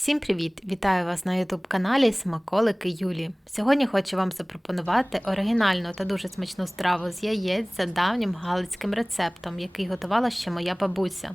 Всім привіт! Вітаю вас на YouTube каналі Смаколики Юлі. Сьогодні хочу вам запропонувати оригінальну та дуже смачну страву з яєць за давнім галицьким рецептом, який готувала ще моя бабуся.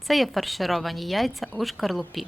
Це є фаршировані яйця у шкарлупі.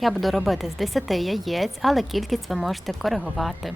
Я буду робити з 10 яєць, але кількість ви можете коригувати.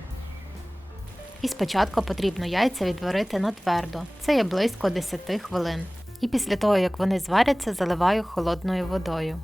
І спочатку потрібно яйця відварити на твердо, це є близько 10 хвилин. І після того, як вони зваряться, заливаю холодною водою.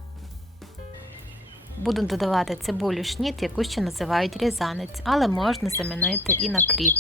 Буду додавати цибулю шніт, яку ще називають різанець, але можна замінити і на кріп.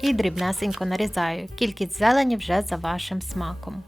І дрібнесенько нарізаю. Кількість зелені вже за вашим смаком.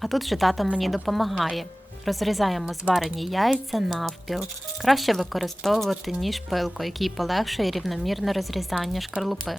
А тут вже тато мені допомагає. Розрізаємо зварені яйця навпіл. Краще використовувати ніж пилку, який полегшує рівномірне розрізання шкарлупи.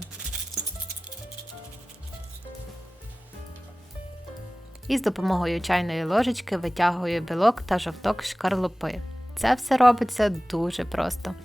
І з допомогою чайної ложечки витягую білок та жовток шкарлупи. Це все робиться дуже просто.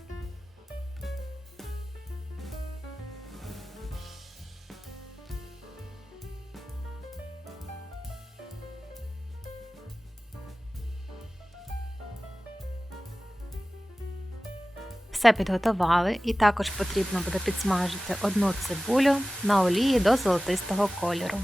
Все підготували і також потрібно буде підсмажити одну цибулю на олії до золотистого кольору.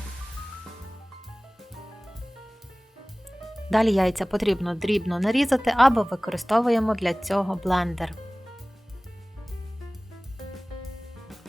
Далі яйця потрібно дрібно нарізати або використовуємо для цього блендер.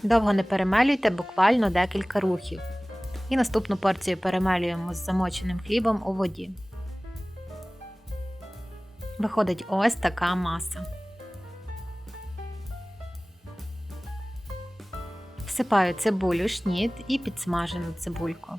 Довго не перемелюйте буквально декілька рухів. І наступну порцію перемелюємо з замоченим хлібом у воді. Виходить ось така маса. Всипаю цибулю шніт і підсмажену цибульку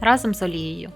разом з олією.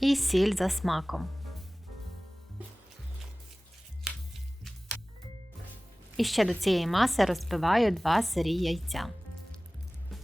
І сіль за смаком. І ще до цієї маси розбиваю два сирі яйця.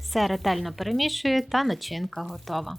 Все ретельно перемішую та начинка готова.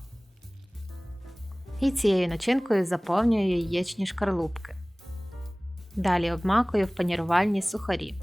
І цією начинкою заповнюю яєчні шкарлупки. Далі обмакую в панірувальні сухарі.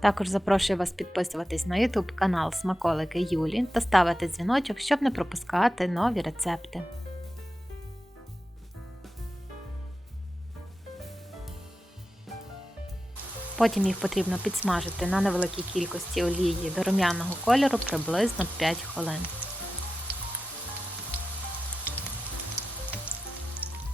Також запрошую вас підписуватись на YouTube канал Смаколики Юлі та ставити дзвіночок, щоб не пропускати нові рецепти. Потім їх потрібно підсмажити на невеликій кількості олії до рум'яного кольору приблизно 5 хвилин.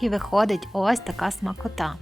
І виходить ось така смакота.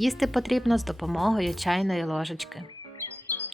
Їсти потрібно з допомогою чайної ложечки.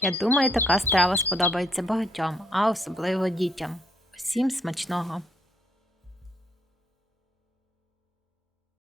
Я думаю, така страва сподобається багатьом, а особливо дітям. Усім смачного!